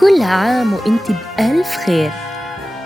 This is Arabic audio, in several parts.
كل عام وانت بألف خير.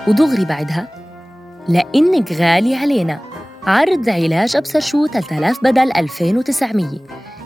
ودغري بعدها لأنك غالي علينا. عرض علاج أبصر شو 3000 بدل 2900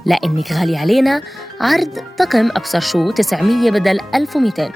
لأنك غالي علينا عرض طقم أبصر شو 900 بدل 1200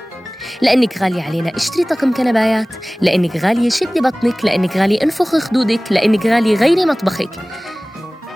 لأنك غالية علينا اشتري طقم كنبايات. لأنك غالية شدي بطنك. لأنك غالية انفخي خدودك. لأنك غالية غيري مطبخك.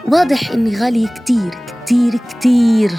واضح إني غالية كتير كتير كتير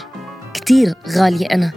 كتير غالية أنا.